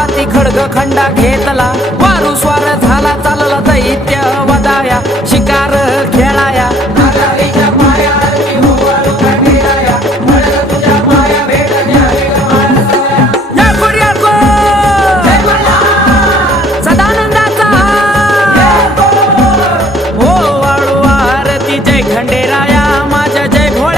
हाती खडग खंडा घेतला. वारू स्वार झाला चालला दैत्य वदाया शिकार खेळा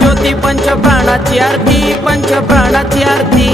ज्योती पंचप्राणाची आरती पंचप्राणाची आरती.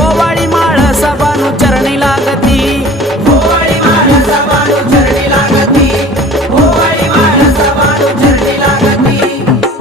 ओवाळी माळ सबानू चरणी लागती. ओवाळी माळ सबानू लागती. ओवाळी माळ चरणी लागती.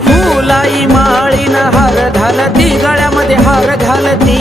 फुलाई माळीन हार घालती गळ्यामध्ये हार घालती.